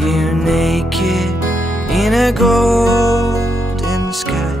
you naked in a golden sky.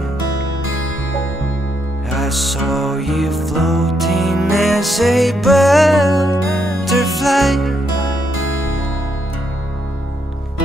I saw you floating as a butterfly.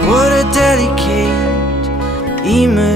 What a delicate image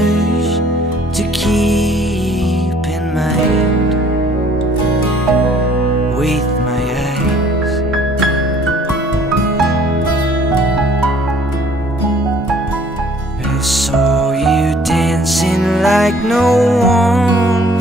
saw you dancing like no one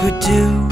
could do.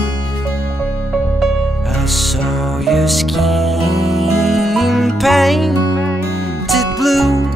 I saw your skin painted blue.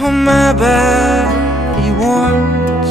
Oh, my body wants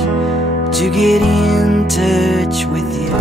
to get in touch with you,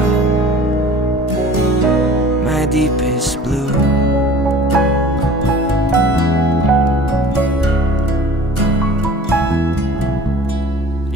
my deepest blue.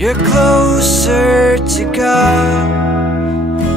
You're closer to God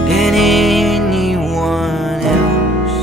than anyone else.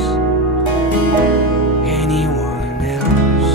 Anyone else.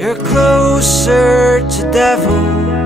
You're closer to devil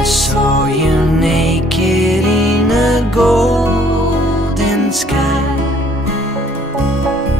I saw you naked in a golden sky.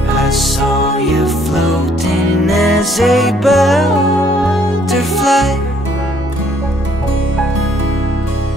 I saw you floating as a butterfly.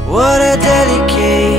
What a delicate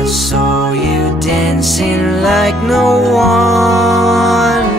I saw you dancing like no one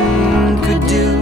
could do.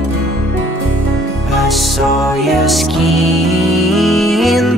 I saw your skin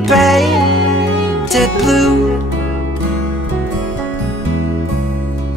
painted blue.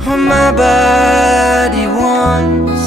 My body wants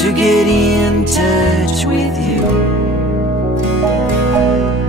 to get in touch with you,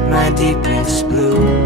my deepest blue.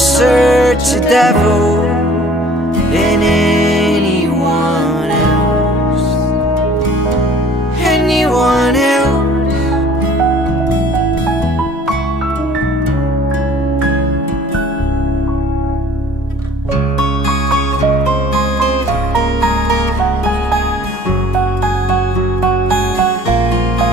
Closer to devil